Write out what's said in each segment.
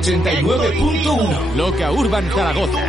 89.1. Loca Urban Zaragoza.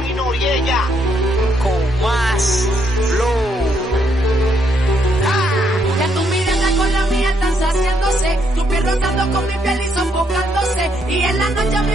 Con más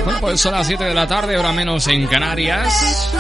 Bueno, pues son las 7 de la tarde, hora menos en Canarias.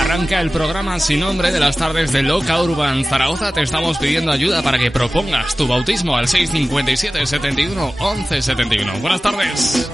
Arranca el programa sin nombre de las tardes de Loca Urban Zaragoza. Te estamos pidiendo ayuda para que propongas tu bautismo al 657 71 11 Buenas tardes.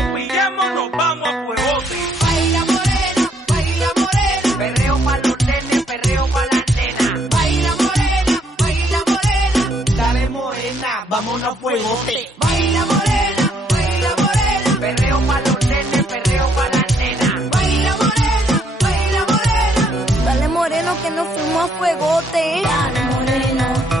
fuerte. Tan moreno.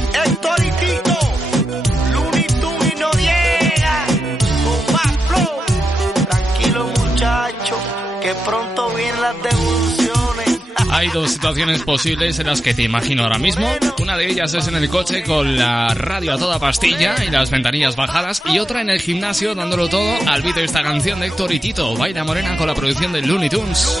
dos situaciones posibles en las que te imagino ahora mismo. Una de ellas es en el coche con la radio a toda pastilla y las ventanillas bajadas. Y otra en el gimnasio dándolo todo al beat de esta canción de Héctor y Tito, Baila Morena con la producción de Looney Tunes.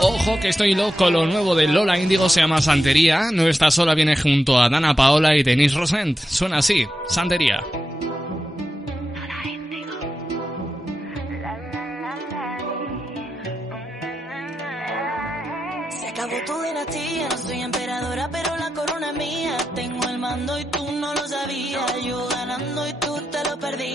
Ojo que estoy loco, lo nuevo de Lola Índigo se llama Santería. No está sola, viene junto a Dana Paola y Denise Rosent. Suena así, Santería.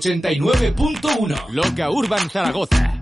89.1 Loca Urban Zaragoza.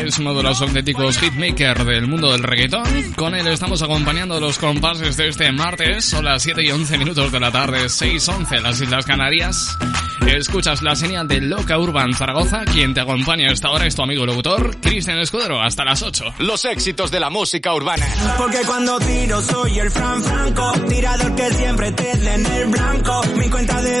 Es uno de los auténticos hitmakers del mundo del reggaetón. Con él estamos acompañando los compases de este martes. Son las 7 y 11 minutos de la tarde, 6.11 en las Islas Canarias. Escuchas la señal de Loca Urban Zaragoza. Quien te acompaña a esta hora es tu amigo locutor, Cristian Escudero, hasta las 8. Los éxitos de la música urbana. Porque cuando tiro soy el Fran Franco, tirador que siempre te en el blanco. Mi cuenta de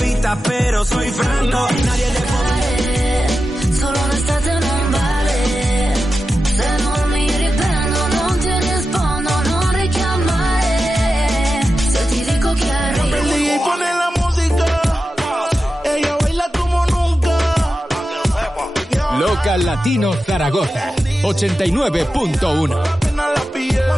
vista, pero soy franco. Nadie te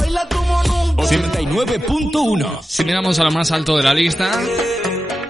baila como nunca. 89.1. Si miramos a lo más alto de la lista,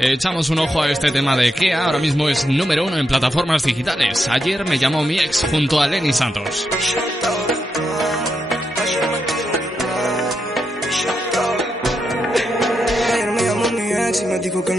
echamos un ojo a este tema de Kea. Ahora mismo es número uno en plataformas digitales. Ayer me llamó mi ex junto a Lenny Santos.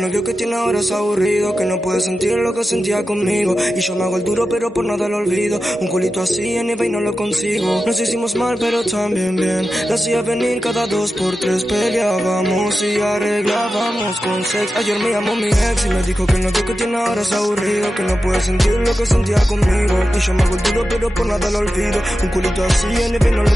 Novio que tiene ahora es aburrido, que no puede sentir lo que sentía conmigo. Y yo me hago el duro, pero por nada lo olvido. Un culito así en eBay no lo consigo. Nos hicimos mal, pero también bien. La hacía venir cada dos por tres, peleábamos y arreglábamos con sex. Ayer me llamó mi ex y me dijo que el novio que tiene ahora es aburrido, que no puede sentir lo que sentía conmigo. Y yo me hago el duro, pero por nada lo olvido. Un culito así en eBay no lo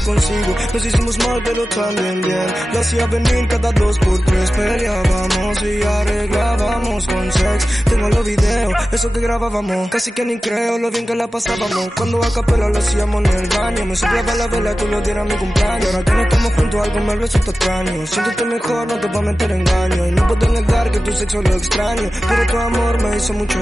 consigo. Nos hicimos mal, pero también bien. La hacía venir cada dos por tres, peleábamos y arreglábamos con sex. Tengo los videos, eso que grabábamos. Casi que ni creo lo bien que la pasábamos. Cuando a capela lo hacíamos en el baño. Me soplaba la vela que lo diera mi cumpleaños. Ahora que no estamos juntos, algo me resulta extraño. Siéntete mejor, no te voy a meter engaño. Y no puedo negar que tu sexo lo extraño. Pero tu amor me hizo mucho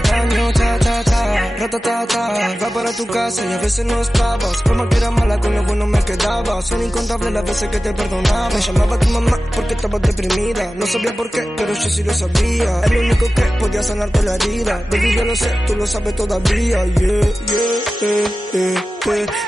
daño. Ta, ta, ta, rata, ta, ta. Va para tu casa y a veces no estabas. Más que era mala, con lo bueno me quedaba. Son incontables las veces que te perdonaba. Me llamaba tu mamá porque estaba deprimida. No sabía por qué, pero yo sí lo sabía. Es lo único que podía sanarte la herida. Baby, yo lo sé, tú lo sabes todavía. Yeah, yeah, eh, eh,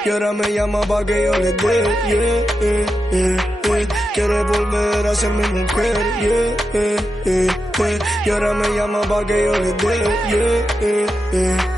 Y ahora me llama pa' que yo le dé. Yeah, eh, eh, eh. Quiere volver a ser mi mujer. Yeah, eh, eh. Y ahora me llama pa' que yo le dé. Yeah.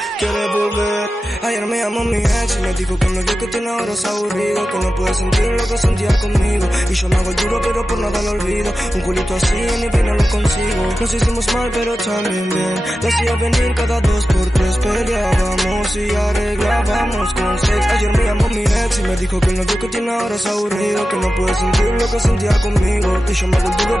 Quiere volver. Ayer me llamó mi ex y me dijo que el novio que tiene ahora es aburrido, que no puede sentir lo que sentía conmigo. Y yo me hago duro, pero por nada lo olvido. Un culito así ni no lo consigo. Nos hicimos mal, pero también bien. Hacía venir cada dos por tres, peleábamos y arreglábamos con sex. Ayer me llamó mi ex y me dijo que el novio que tiene ahora es aburrido, que no puede sentir lo que sentía conmigo. Y yo me el duro,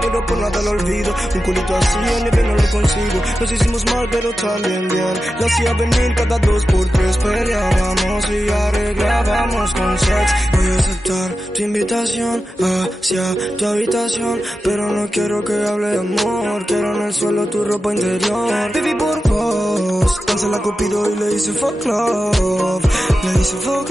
pero por nada lo olvido. Un culito así ni bien no lo consigo. Nos hicimos mal, pero también bien. La hacía venir cada dos por tres, peleábamos y arreglábamos con sex. Voy a aceptar tu invitación hacia tu habitación, pero no quiero que hable de amor. Quiero en el suelo tu ropa interior. Baby, por vos, cancela Cupido y le dice fuck love. Le dice fuck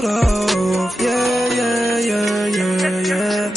love. Yeah, yeah, yeah, yeah, yeah. yeah,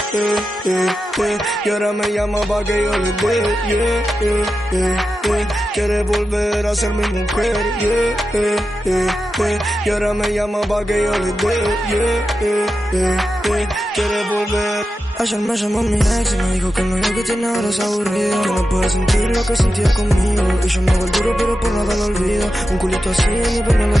yeah, yeah. Y ahora me llama pa' que yo le dé. Yeah, yeah, yeah, yeah. Quiere volver a ser mi mujer. Yeah, yeah, yeah, yeah. Y ahora me llama pa' que yo le dé. Yeah, yeah, yeah, yeah. Quiere volver. Ayer me llamó mi ex y me dijo que el novio que tiene ahora es aburrido Que no puede sentir lo que sentía conmigo. Y yo me hago el duro pero por nada lo olvido. Un culito así ni pero no lo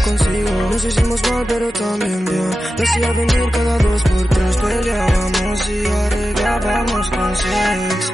consigo. Nos hicimos mal pero también bien. Decía venir cada dos por tres Peleábamos y arreglábamos con sex.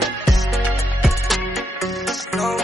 No,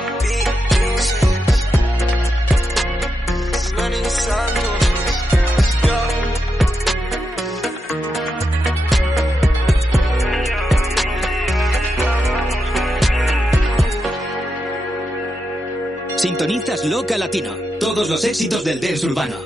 Sintonizas Loca Latino. Todos los éxitos del dance urbano.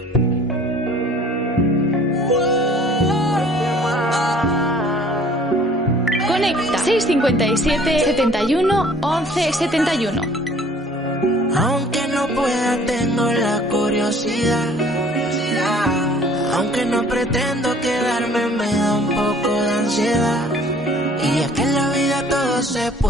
Conecta 657 71 11 71. Aunque no pueda, tengo la curiosidad. Aunque no pretendo quedarme, me da un poco de ansiedad. Y es que en la vida todo se puede,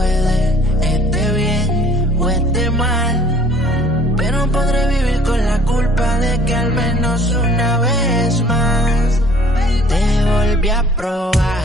a probar.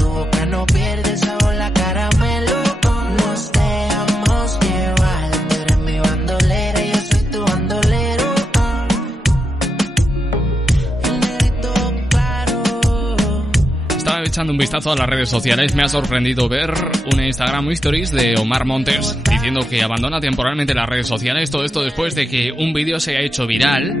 todas las redes sociales, me ha sorprendido ver un Instagram Stories de Omar Montes diciendo que abandona temporalmente las redes sociales. Todo esto después de que un vídeo se ha hecho viral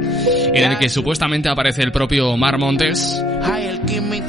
en el que supuestamente aparece el propio Omar Montes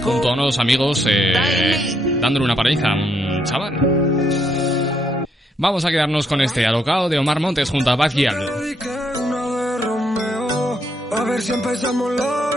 junto a unos amigos eh, dándole una pareja a un chaval. Vamos a quedarnos con este alocado de Omar Montes junto a Bad A ver si empezamos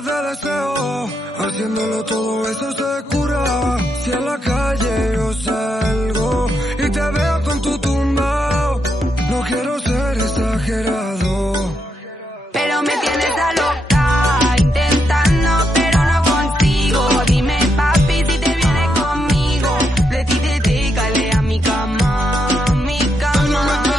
detrás del espejo, haciéndolo todo eso se cura. Si a la calle yo salgo y te veo con tu tumbao, no quiero ser exagerado. Pero me tienes al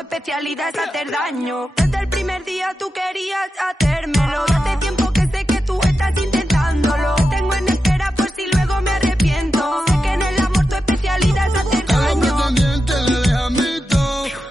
especialidad es hacer daño. Desde el primer día tú querías hacérmelo. Hace tiempo que sé que tú estás intentándolo. Tengo en espera por si luego me arrepiento. Sé que en el amor tu especialidad es hacer daño.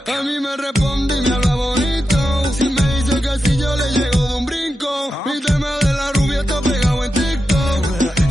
A mí me responde y me habla bonito. Si me dice que si yo le llego de un brinco, mi tema de la rubia está pegado en TikTok.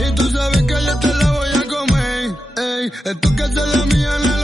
Y tú sabes que yo te la voy a comer. Ey, esto que se la mía la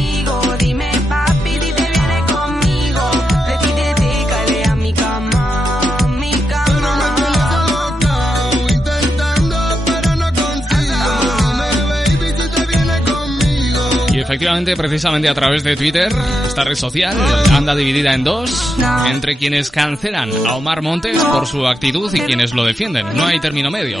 precisamente a través de Twitter, esta red social anda dividida en dos, entre quienes cancelan a Omar Montes por su actitud y quienes lo defienden. No hay término medio.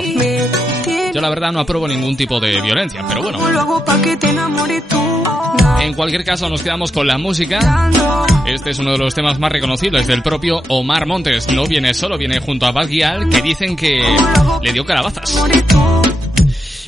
Yo la verdad no apruebo ningún tipo de violencia, pero bueno. En cualquier caso, nos quedamos con la música. Este es uno de los temas más reconocibles del propio Omar Montes. No viene solo, viene junto a Bad Gyal, que dicen que le dio calabazas.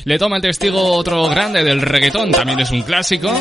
Le toma el testigo otro grande del reggaetón, también es un clásico.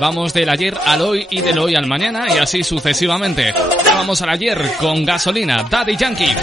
Vamos del ayer al hoy y del hoy al mañana y así sucesivamente. Vamos al ayer con gasolina, Daddy Yankee.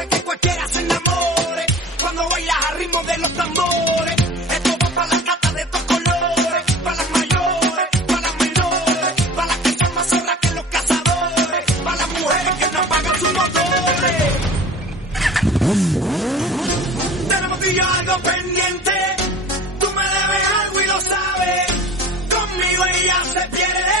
Ella se pierde.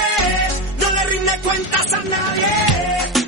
No le rinde cuentas a nadie.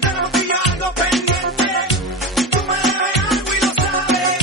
Tenemos tú y yo algo pendiente. Tú me debes algo y lo sabes.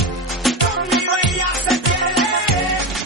Conmigo ella se pierde.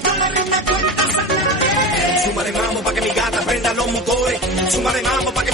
No le rinde cuentas a nadie. Súmale mambo pa' que mi gata prenda los motores. Súmale mambo pa' que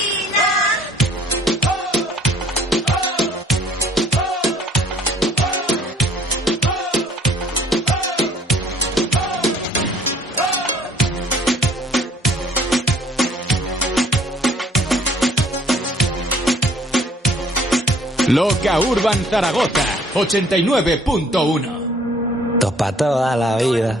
Urban Zaragoza 89.1 Dos pa' toda la vida.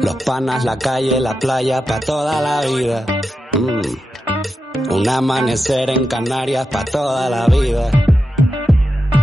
Los panas, la calle, la playa, pa' toda la vida. Mm. Un amanecer en Canarias, pa' toda la vida.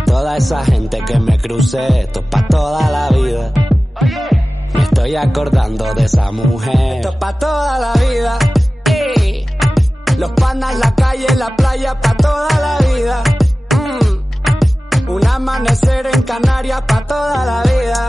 Toda esa gente que me crucé, esto es pa' toda la vida. Me estoy acordando de esa mujer. Esto es pa' toda la vida. Los panas, la calle, la playa, pa' toda la vida. Amanecer en Canarias pa' toda la vida.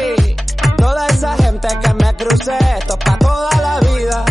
Y toda esa gente que me crucé, esto es pa' toda la vida.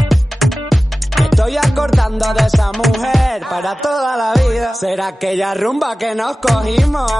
Me estoy acordando de esa mujer para toda la vida. ¿Será aquella rumba que nos cogimos?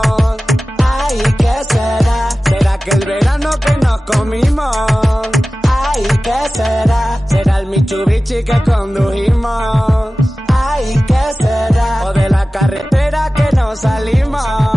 Ay, ¿qué será? ¿Será que el verano que nos comimos? Ay, ¿qué será? ¿Será el Mitsubishi que condujimos? Ay, ¿qué será? ¿O de la carretera que nos salimos?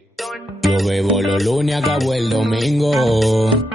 Yo bebo los lunes, acabo el domingo.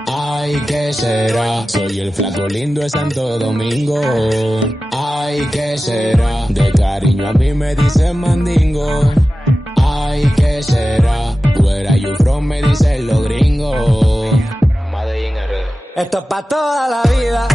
Ay, ¿qué será? Soy el flaco lindo de Santo Domingo. Ay, ¿qué será? De cariño a mí me dicen mandingo. Ay, ¿qué será? Are you from? Me dicen los gringos. esto es pa' toda la vida.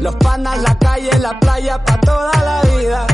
Los panas, la calle, la playa, pa' toda la vida.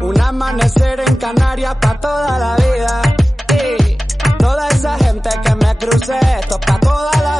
Un amanecer en Canarias pa' toda la vida. Ey. Toda esa gente que me crucé, esto es pa' toda la vida.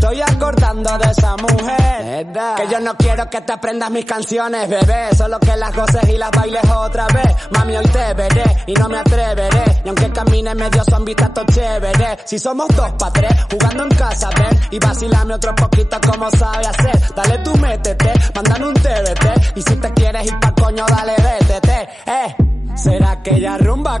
Estoy acordando de esa mujer. Que yo no quiero que te aprendas mis canciones, bebé. Solo que las goces y las bailes otra vez. Mami, hoy te veré y no me atreveré. Y aunque camine medio zombie, todo chévere. Si somos dos pa' tres, jugando en casa, ven. Y vacilame otro poquito como sabe hacer. Dale tú métete, mándame un TBT. Y si te quieres ir pa' coño, dale vétete. Eh, será aquella rumba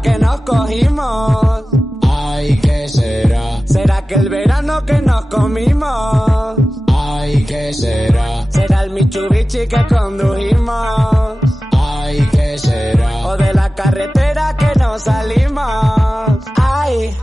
que nos cogimos. Ay, ¿qué será? ¿Será que el verano que nos comimos? Ay, ¿qué será? ¿Será el Mitsubishi que condujimos? Ay, ¿qué será? ¿O de la carretera que nos salimos? Ay,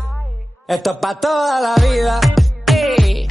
esto es pa' toda la vida. Ey.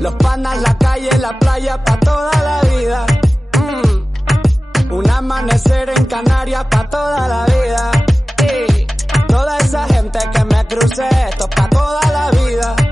Los panas, la calle, la playa, pa' toda la vida. Un amanecer en Canarias pa' toda la vida. Ey. Toda esa gente que me crucé, esto es pa' toda la vida.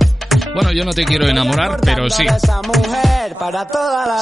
Bueno, yo no te quiero enamorar, pero sí.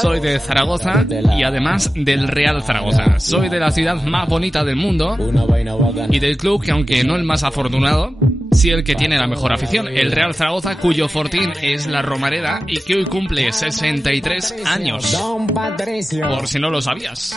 Soy de Zaragoza y además del Real Zaragoza. Soy de la ciudad más bonita del mundo y del club que aunque no el más afortunado, sí el que tiene la mejor afición, el Real Zaragoza cuyo fortín es la Romareda y que hoy cumple 63 años. Por si no lo sabías.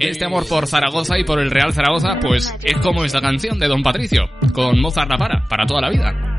Este amor por Zaragoza y por el Real Zaragoza, pues es como esta canción de Don Patricio, con Mozart La Para, para toda la vida.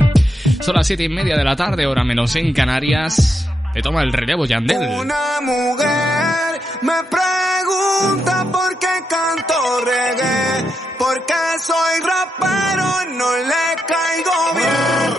Son las siete y media de la tarde, hora menos en Canarias. Te toma el relevo Yandel. Una mujer me pregunta por qué canto reggae, por qué soy rapero, no le caigo bien.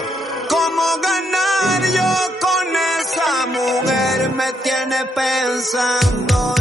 ¿Cómo ganar yo con esa mujer? Me tiene pensando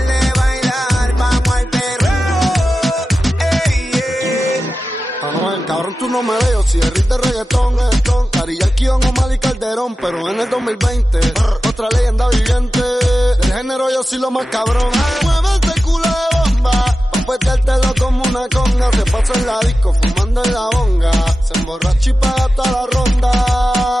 soy lo más cabrón. Mueve ese culo de bomba. Pa' peteártelo como una conga. Se pasa en la disco, fumando en la bonga. Se emborracha y toda la ronda.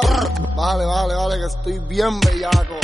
Vale, vale, vale, que estoy bien bellaco.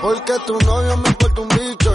Porque tu novio me importa un bicho.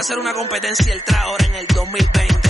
hacer una competencia el ahora en el 2020.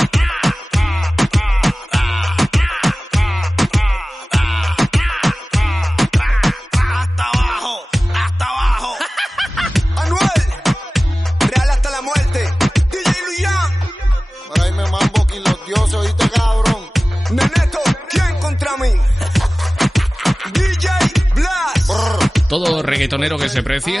que se precie,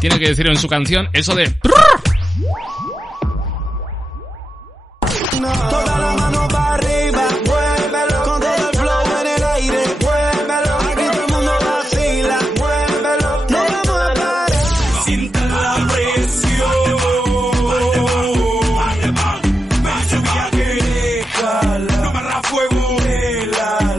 tiene que decir en su canción eso de...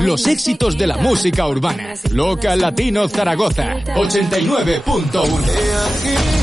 Los éxitos de la música urbana. Loca Latino Zaragoza 89.1.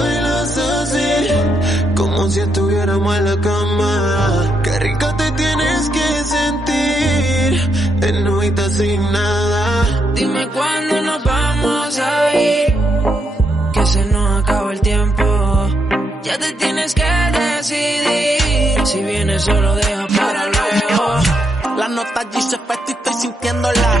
Ya te tienes que decidir. Si vienes solo deja para luego. La nota allí se y estoy sintiéndola.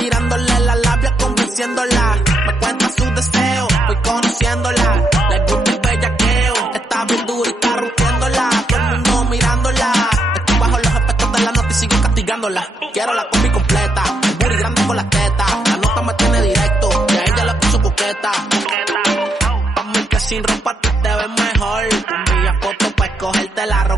Mirándole la labia, convenciéndola. Me cuenta su deseo, voy conociéndola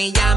me.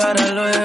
para luego.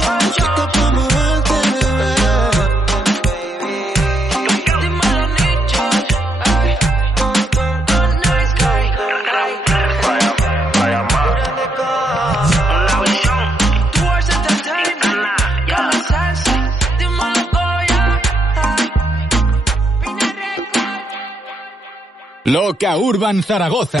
Roca Urban Zaragoza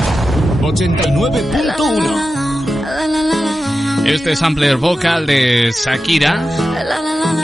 89.1. Este sampler vocal de Shakira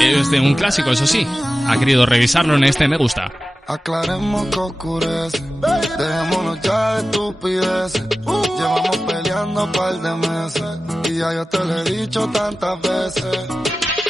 es de un clásico, eso sí. Ha querido revisarlo en este me gusta. Aclaremos que oscurece, dejémonos ya de estupideces. Llevamos peleando un par de meses y ya yo te lo he dicho tantas veces.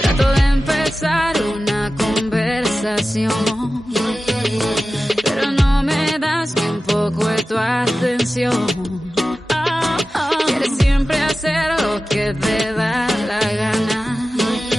Trato de empezar una conversación más un poco de tu atención. Quieres siempre hacer lo que te da la gana.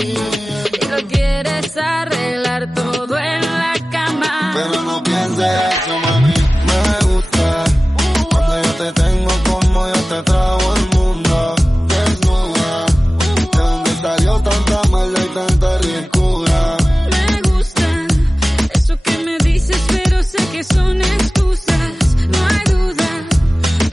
Y lo quieres arreglar todo en la cama. Pero no pienses eso, mami.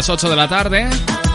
las 8 de la tarde.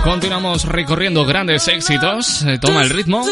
Continuamos recorriendo grandes éxitos. Eh, toma el ritmo.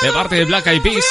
De parte de Black Eyed Peas.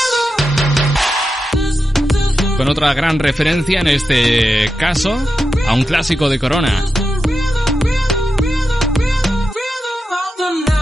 Con otra gran referencia en este caso a un clásico de Corona.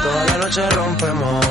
Toda la noche rompemos,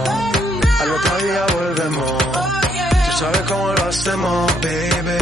al otro día volvemos. Tú sabes cómo lo hacemos, baby.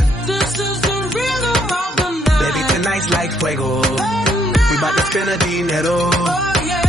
Baby, tonight's like fuego about to spend a dinero.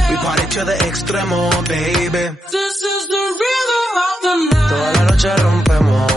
We party to the extremo, baby. This is the rhythm of the night. Toda la noche rompemos,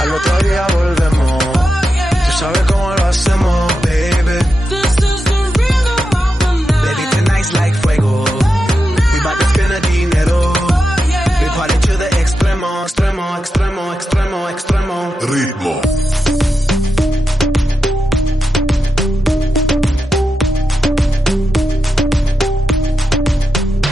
al otro día volvemos. Oh, Tú sabes cómo lo hacemos.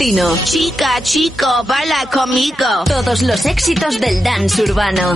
Chica, chico, baila conmigo. Todos los éxitos del dance urbano.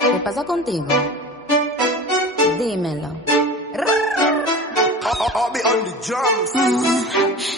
¿Qué pasa contigo? Dímelo.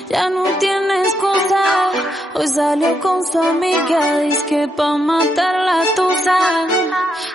Ya no tiene excusa. Hoy salió con su amiga. Dice que pa' matar la tusa.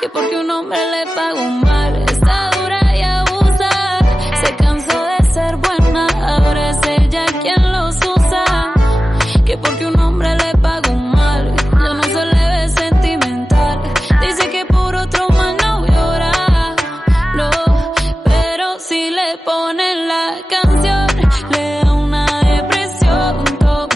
Que porque un hombre le pagó mal.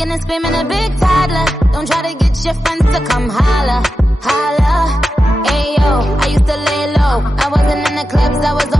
Kicking and screaming a big toddler. Don't try to get your friends to come holla. Holla. Ayo, I used to lay low. I wasn't in the clubs, I was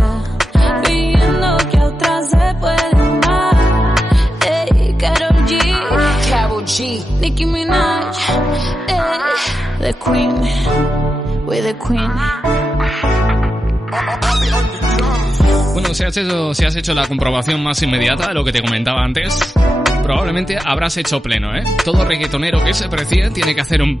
Bueno, si has, hecho, si has hecho la comprobación más inmediata de lo que te comentaba antes, probablemente habrás hecho pleno, ¿eh? Todo reggaetonero que se precie tiene que hacer un...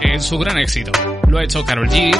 Es su gran éxito. Lo ha hecho Karol G,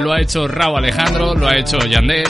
lo ha hecho Raúl Alejandro, lo ha hecho Yandel,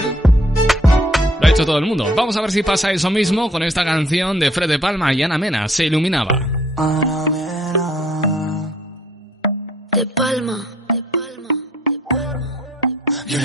lo ha hecho todo el mundo. Vamos a ver si pasa eso mismo con esta canción de Fred de Palma y Ana Mena, Se Iluminaba.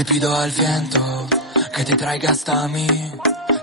Pido al viento que te traiga hasta mí.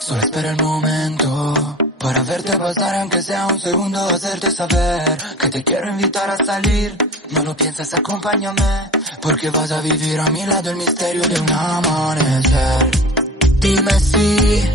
Solo espera el momento para verte pasar, aunque sea un segundo, hacerte saber que te quiero invitar a salir. No lo pienses, acompáñame, porque vas a vivir a mi lado el misterio de un amanecer. Dime si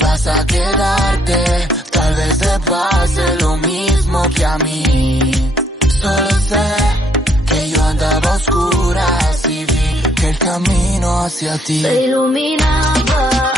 vas a quedarte, hacia ti. Se iluminaba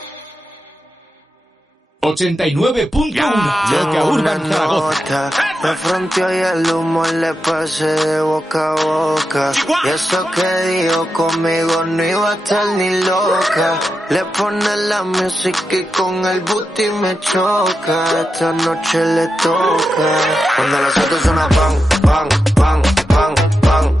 89.1 Loca Urban Zaragoza. Me fronteó y el humo le pasé de boca a boca. Y eso que dijo conmigo no iba a estar ni loca. Le pone la música y con el booty me choca. Esta noche le toca. Cuando las autos suenan pan, pan, pan, pan, pan.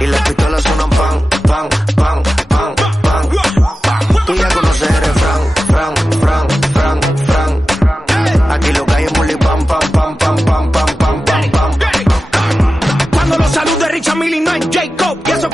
Y las pistolas suenan pan, pan,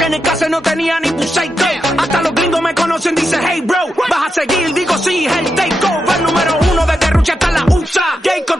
en el caso no tenía ni Buseito. Hasta los gringos me conocen, dice hey bro. Vas a seguir, digo sí, el takeover número uno desde Rucha hasta la USA. Jacob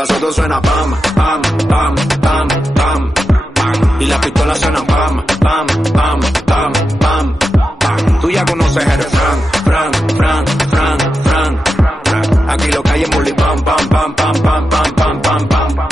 las autos suena pam, pam, pam, pam, pam, pam. Y la pistola suena pam, pam, pam, pam, pam, pam. Tú ya conoces el fran, fran, fran, fran, fran. Aquí lo que hay es pam, pam, pam, pam, pam, pam, pam, pam, pam.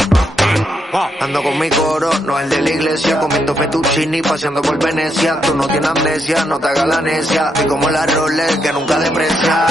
Ando con mi coro, no el de la iglesia, comiendo fettuccini, paseando por Venecia. Tú no tienes amnesia, no te hagas la necia. Y como la Rolex que nunca deprecia.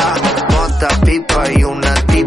Mota, pipa y una tipa,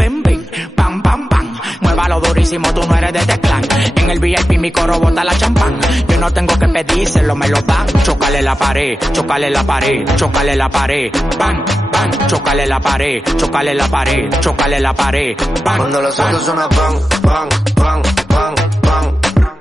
Muévalo durísimo, tú no eres de este clan. En el VIP mi coro bota la champán. Yo no tengo que pedírselo, me lo dan. Chocale la pared, chocale la pared, chocale la pared. Bam, bam, chocale la pared, chocale la pared, chocale la pared. Bam, Cuando los bam. autos suenan pan, pan, pan, pan,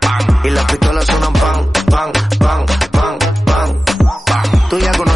pan. Y las pistolas suenan pan, pan, pan, pan, pan. Tú ya conoces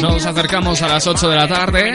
Nos acercamos a las 8 de la tarde.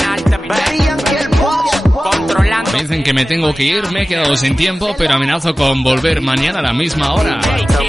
Me dicen que me tengo que ir, me he quedado sin tiempo, pero amenazo con volver mañana a la misma hora.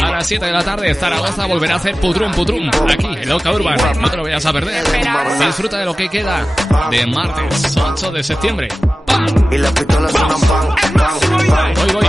A las 7 de la tarde, Zaragoza volverá a hacer putrum putrum aquí en Oca Urban. No te lo vayas a perder. Disfruta de lo que queda de martes 8 de septiembre. Pan, Voy, voy.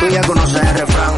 Tú ya conoces el refrán,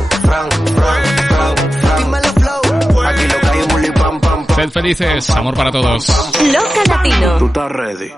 Sed felices, amor para todos. Loca Latino. Tú estás ready.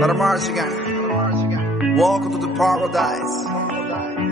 Let march again. Welcome to the paradise.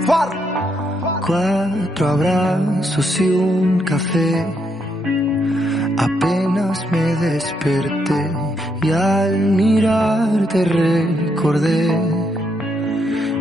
Far. Cuatro abrazos y un café. Apenas me desperté y al mirarte recordé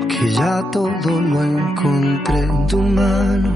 que ya todo lo encontré en tu mano,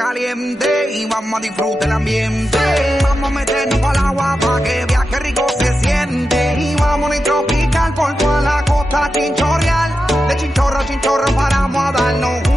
Caliente y vamos a disfrutar el ambiente. Vamos a meternos el agua para que viaje rico se siente. Y vamos a tropical por toda la costa chinchorreal. De chinchorro a chinchorro paramos a darnos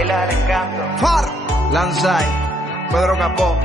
Isla del Encanto. Far. Lanzai. Pedro Capó.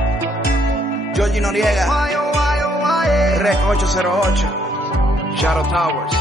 Georgie Noriega. Oh, oh, Rec 808. Shadow Towers.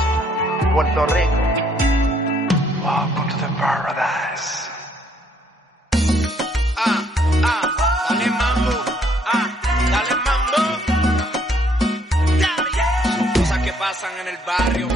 Puerto Rico. Welcome to the paradise. Ah, ah, dale mambo. Ah, dale mambo. Yeah. Cosas que pasan en el barrio,